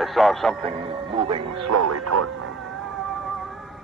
I saw something moving slowly toward me.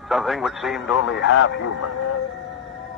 Something which seemed only half human.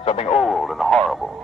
Something old and horrible.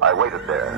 I waited there,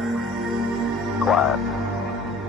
quiet,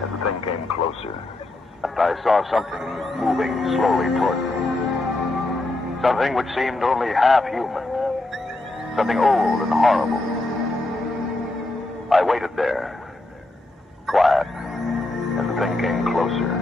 as the thing came closer. I saw something moving slowly toward me. Something which seemed only half human. Something old and horrible. I waited there, quiet, closer.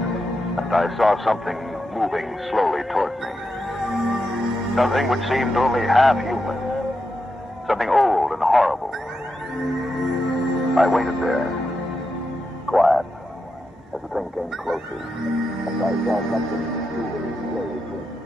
And I saw something moving slowly toward me. Something which seemed only half human. Something old and horrible. I waited there, quiet, as the thing came closer. And I saw something slowly toward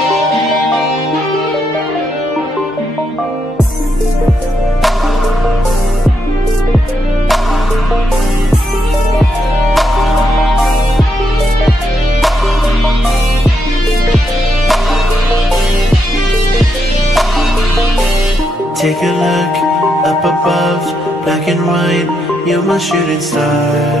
shooting star.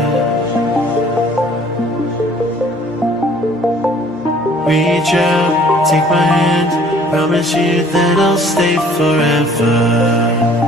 Reach out, take my hand, promise you that I'll stay forever.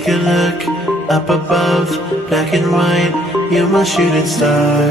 Take a look up above, black and white, you're my shooting star.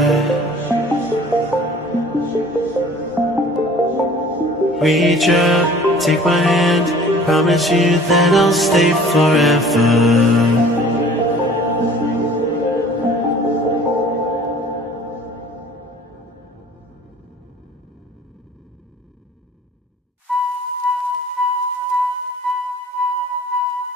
Reach out, take my hand, promise you that I'll stay forever.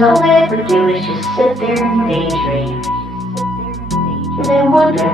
All I ever do is just sit there and daydream. And then wonder,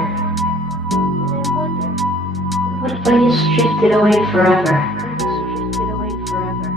what if I just drifted away forever? Strifted away forever.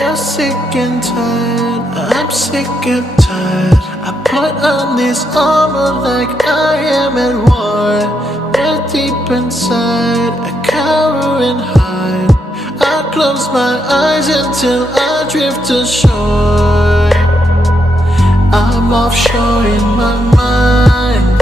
You're sick and tired, I'm sick and tired. I put on this armor like I am at war. But deep inside, I cower and hide. I close my eyes until I drift ashore. I'm offshore in my mind.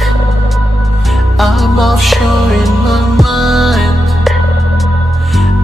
I'm offshore in my mind.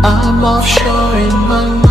I'm offshore in my mind.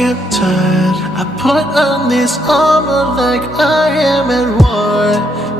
And tired. I put on this armor like I am at war.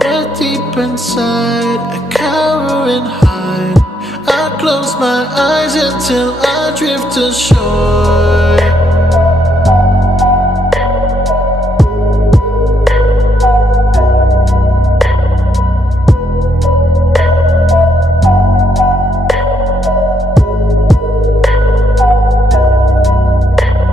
But deep inside, I cower and hide. I close my eyes until I drift ashore.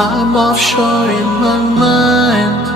I'm offshore in my mind.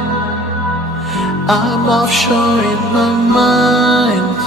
I'm offshore in my mind.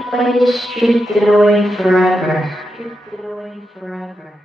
If I just drifted away forever? Drifted away forever.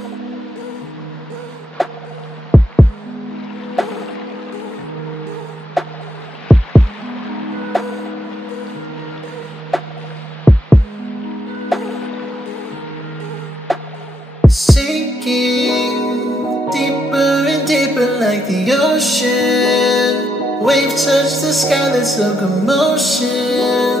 Sky, let's locomotion.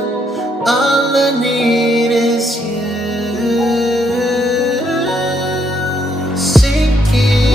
All I need is you. Sinking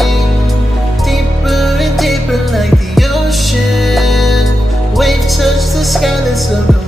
deeper and deeper like the ocean. Wave touch the sky, let's locomotion.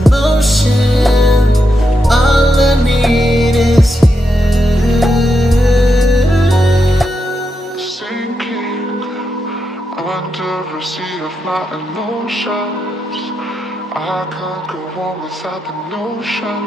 without the notion.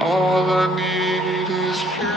All I need is you.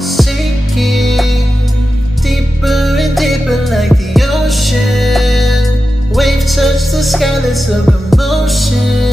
Sinking deeper and deeper like the ocean. Wave touch the sky, there's commotion.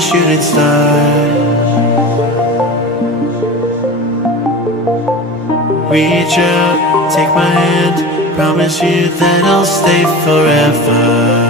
My shooting star. Reach out, take my hand, promise you that I'll stay forever.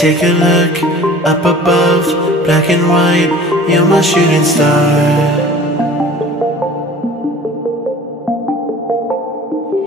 Take a look up above, black and white, you're my shooting star.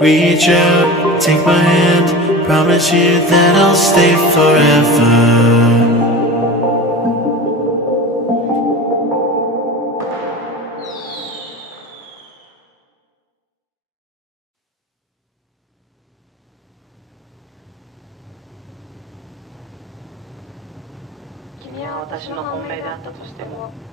Reach out, take my hand, promise you that I'll stay forever. "